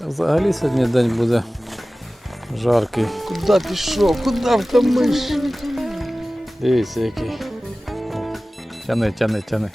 Взагалі сьогодні день буде жаркий. Куди пішов? Куди втомиш? Дивіться який. Тяни, тяни, тяни.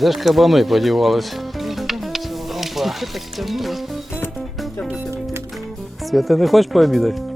Де ж кабани подівались? Опа. Свята, не хочеш пообідати?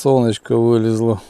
Сонечко вилізло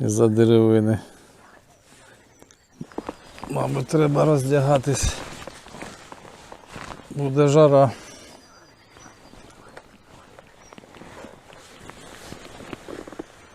із-за деревини. Мабуть, треба роздягатись. Буде жара.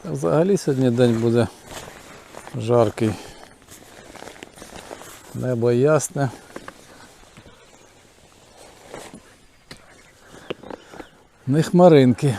Взагалі сьогодні день буде жаркий. Небо ясне. Не хмаринки.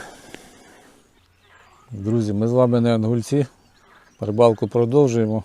Вами не ангульці. Рибалку продовжуємо.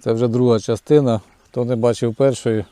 Це вже друга частина. Хто не бачив першої,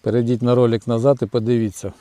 перейдіть на ролик назад і подивіться.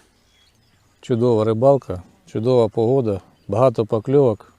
Чудова рибалка, чудова погода, багато покльовок,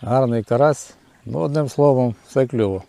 гарний карась. Ну, одним словом, все кльово.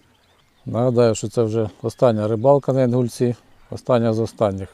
Нагадаю, що це вже остання рибалка на Інгульці, остання з останніх.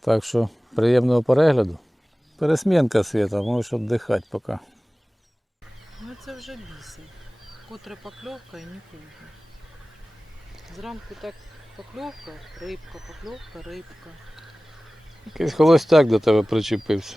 Так що приємного перегляду. Пересмінка світа, можеш віддихати поки. Ну це вже бісить. Котра покльовка і нікого. Зранку так покльовка, рибка, покльовка, рибка. Якийсь холостяк до тебе причепився.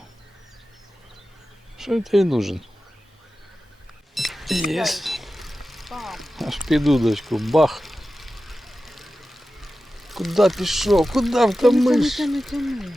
Що він тобі нужен? Єсть. Аж під удочку, бах. Куди пішов? Втомиш? тяни, тяни.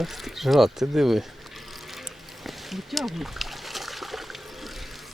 Ах ти ж гад, ти диви. Витягуй.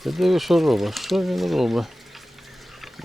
Ти диви, що робить. Що він робить?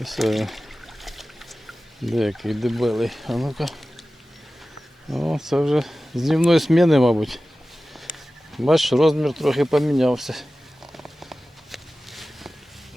Ось він. Деякий дебелий. А ну-ка. О, це вже з днівної зміни, мабуть. Бачиш, розмір трохи помінявся.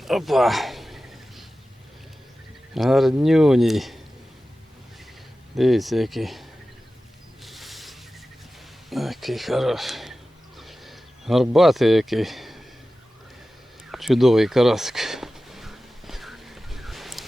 Опа. Гарнюній. Дивіться який. Який хороший. Горбатий який. Чудовий карасик.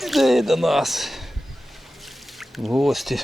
Іди до нас. В гості.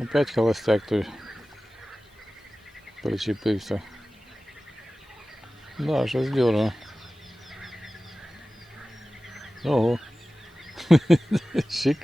Опять холостяк той причепився. Да, щось дернуло. Ого. Шик.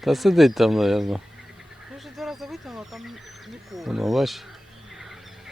Та сидить там. Я вже два рази витягнула, там нікого. Воно бач.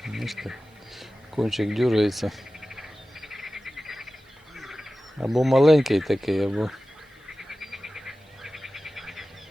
Бачите, кончик дюрається. Або маленький такий, або.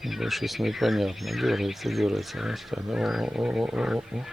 Або щось непонятне. Дюрається, дюрається. Ось так. О, о, о, о, о, о.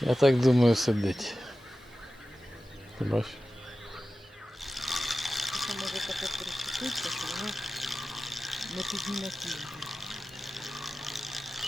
Я так думаю сидить. Ти бачиш? Це може таке переступитися, що воно не підніме фільм.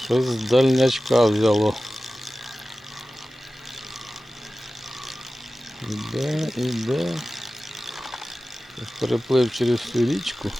Щось з дальнячка взяло. Іде, іде. Переплив через всю річку.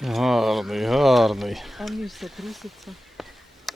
Гарний, гарний. А місце труситься.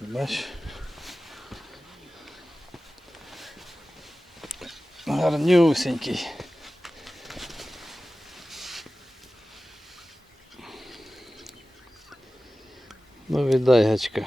Бач. Гарнюсенький. Ну віддай гачка.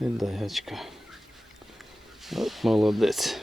Віддай гачка. От молодець.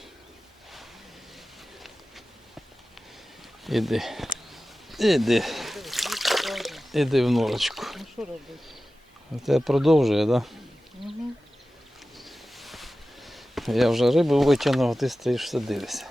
Іди. Іди. Іди в норочку. Ну що робити? Це продовжує, так? Угу. Я вже рибу витягнув, а ти стоїш все дивишся.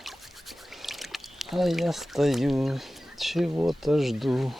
А я стою, чего-то жду.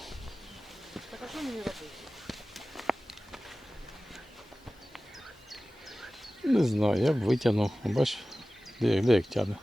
Так а що мені робити? Не знаю, я б витягнув. Бач, де, де як тягне.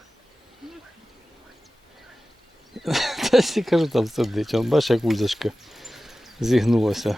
Та всі кажу, там сидить. Он бач, як удочка зігнулася.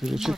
Кажу, чи,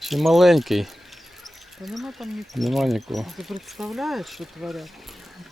чи маленький? Та нема там нікого. Нема нікого. Ти представляєш, що творять?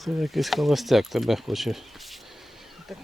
Це якийсь холостяк тебе хоче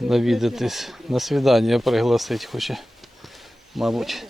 навідатись. На свідання пригласить хоче, мабуть.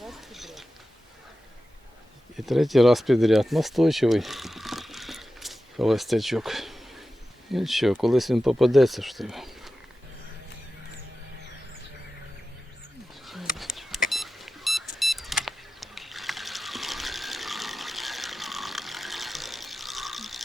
І третій раз підряд. Настойчивий холостячок. Нічого, колись він попадеться ж тобі.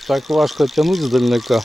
Так важко тягнути з дальника.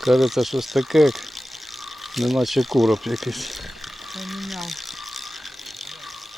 Кажеться, щось таке, неначе короб якийсь.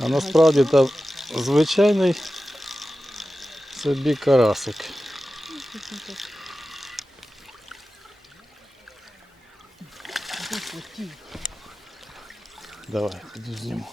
А насправді там звичайний собі карасик. Давай, піду зніму.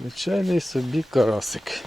Звичайний собі карасик.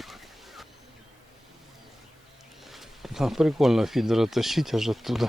А, прикольно фідера тащить аж оттуда.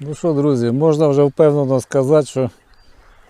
Ну що, друзі, можна вже впевнено сказати, що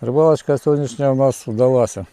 рибалочка сьогоднішня у нас вдалася.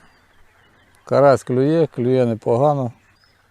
Карась клює, клює непогано.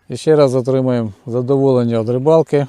І ще раз отримаємо задоволення від рибалки,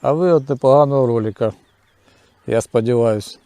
а ви від непоганого ролика. Я сподіваюся.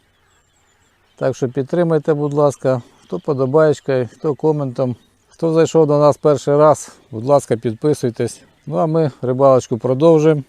Так що підтримайте, будь ласка, хто подобаєчкою, хто коментом. Хто зайшов до нас перший раз, будь ласка, підписуйтесь. Ну а ми рибалочку продовжуємо.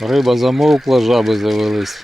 Риба замовкла, жаби завелись.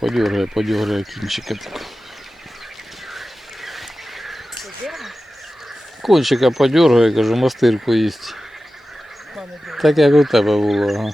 Подюргає, подюргає кінчика. Кончика подюргає, кажу, мастирку їсть. Так як у тебе було. Ага.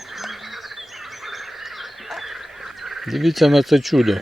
Дивіться на це чудо.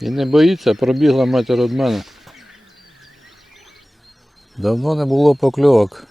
І не боїться, пробігла матір від мене. Давно не було покльовок.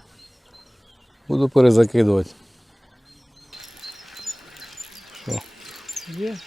Буду перезакидувати. Що? Є.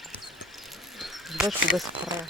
Бач, кудись пре.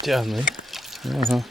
Тягни. Ага.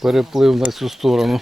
Переплив на цю сторону.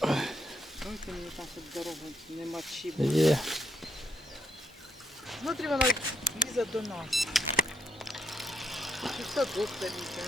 Ой, ти мені там хоч дорогу не мочи. Є. Смотри, вона лізе до нас. Чи в садок залізе, я не помню.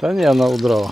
Та ні, вона удрала.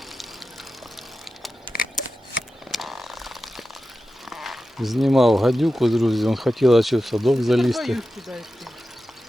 Знімав гадюку, друзі, він хотіла чи в садок залізти,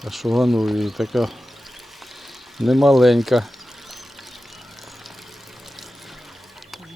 а шуганув її така немаленька.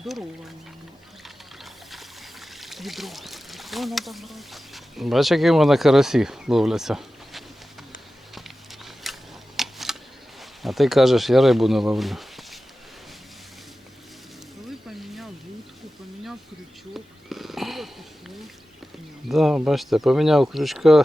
Здорова. Відро. Бач, які вона карасі ловляться. А ти кажеш, я рибу не ловлю. Коли поміняв вудку, поміняв крючок, пішло. Да, бачите, поміняв крючка.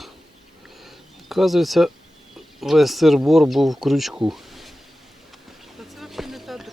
Оказується, весь сирбор був в крючку. Та це взагалі не та до.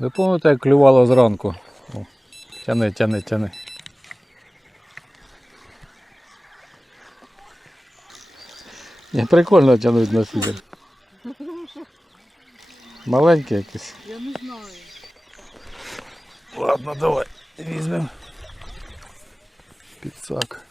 Ви пам'ятаєте, як клювало зранку? О, тяни, тяни, тяни. Прикольно тягнути на фідер. Маленький якийсь. Я не знаю. Ладно, давай візьмемо. Підсак.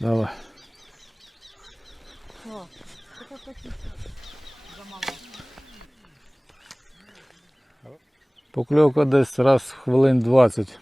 Давай. О. Покльовка десь раз в хвилин 20.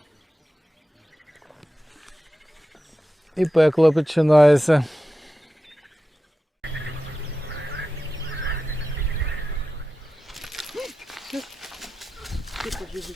І пекло починається.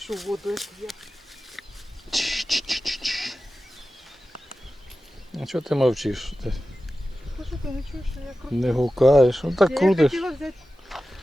В воду, як я. А чого ти мовчиш? Ти Ну що ти не чуєш, що я крутила? не гукаєш. Ну так Я крутиш. хотіла взяти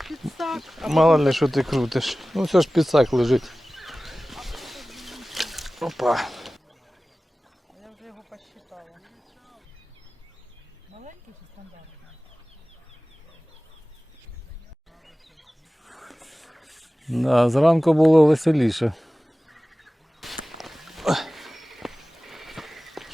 підсак. Мало ли що ти крутиш. Ну все ж підсак лежить. Опа. Я вже його посчитала. Чи стандартний? Да, зранку було веселіше.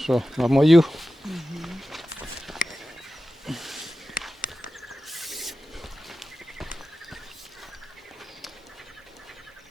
Що, на мою?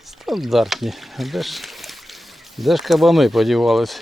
Стандартні. Де ж, де ж кабани подівались?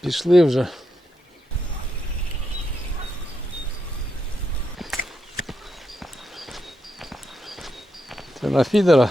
Пішли вже. Це на фідера.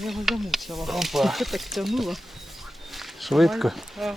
Я його замучила. Опа. Що так тягнула? Швидко. Ага.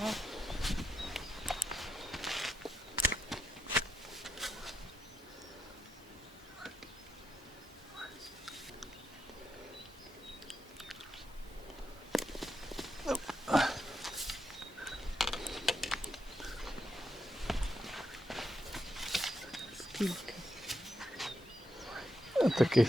Такий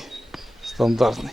стандартний.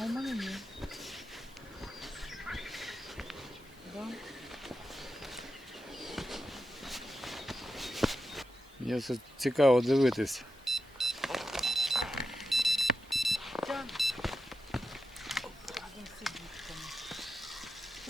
А в. Мені це цікаво. Будемо.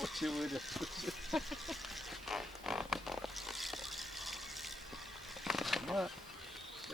Очі вирішили.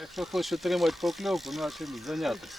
Якщо хочеш отримати покльовку, треба чимось зайнятися.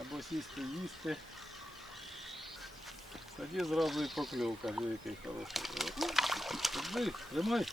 Або сісти їсти. Тоді зразу і покльовка, диви, який хороший. Тримай.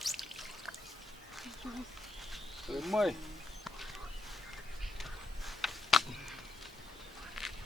Тримай.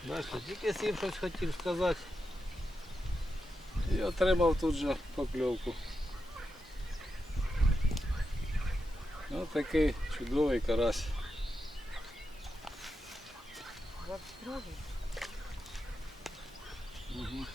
Бачите, тільки сім щось хотів сказати. І отримав тут же покльовку. Ось такий чудовий карась. Угу.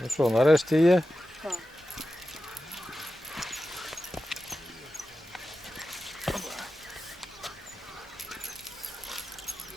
Ну що, нарешті є? Так.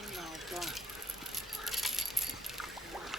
Не надо.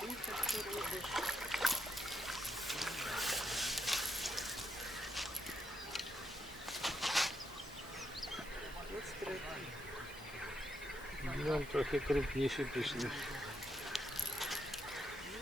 Ти що ти робиш? Ось третій. Днем трохи крупніші пішли.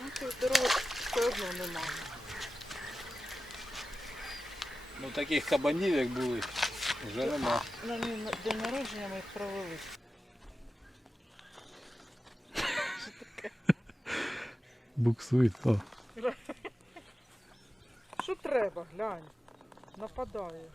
Ну, то дорога все одно немає. Ну таких кабанів, як були, вже нема. На мій день народження ми їх провели. Буксують. О. Що треба, глянь. Нападає.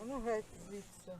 А ну геть звідси.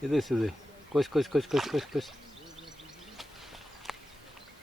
Іди сюди. Кось, кось, кось, кось, кось, кось.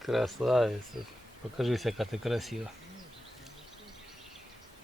Красавиця. Покажись, яка ти красива.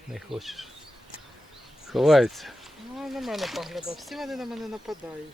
Не хочеш. Ховається. Ну, на мене поглядав. Всі вони на мене нападають.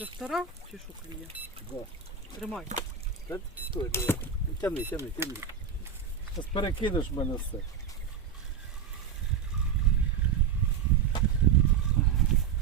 Ти втора чи що клює? Да. Тримай. Та стой, давай. Тягни, тягни, тягни. Зараз перекинеш мене все.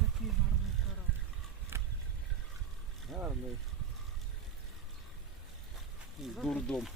Такий гарний карась. Гарний. Дурдом.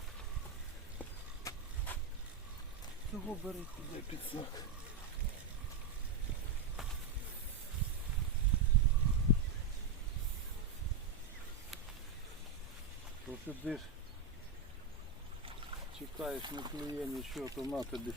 Цього бери. Де підсак? Посидиш, чекаєш, не клює нічого, то на тобі.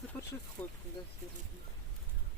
Це перший сход туди сьогодні.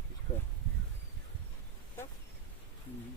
Пускай. Так? Мгм.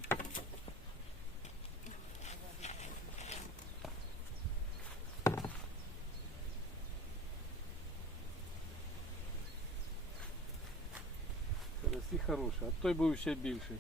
Карасі хороші, а той був ще більший.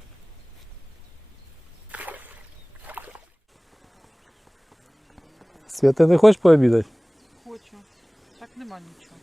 Свята, не хочеш пообідати? Хочу. Так нема нічого.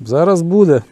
Зараз буде.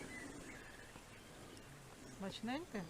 Смачненьке?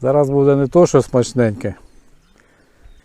Зараз буде не то, що смачненьке.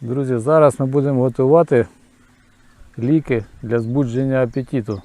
Друзі, зараз ми будемо готувати ліки для збудження апетиту.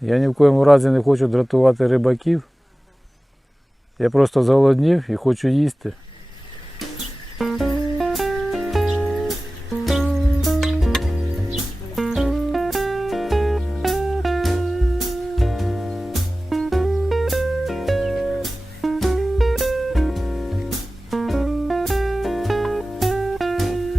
Я ні в коєму разі не хочу дратувати рибаків. Я просто голоднів і хочу їсти.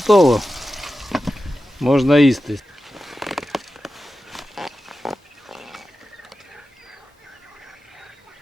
Готово. Можна їсти.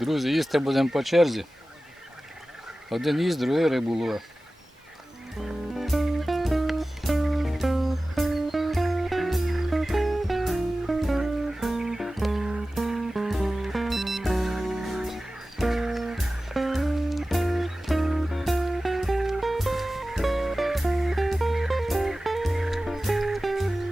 Друзі, їсти будемо по черзі. Один їсть, другий рибу ловить.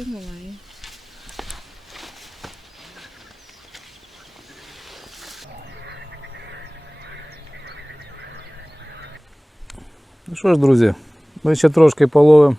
Перезакинула і. Ну що ж, друзі, ми ще трошки половимо.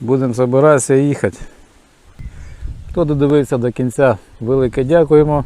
Будемо збиратися і їхати. Хто додивився до кінця, велике дякуємо.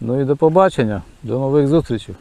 Ну і до побачення, до нових зустрічей.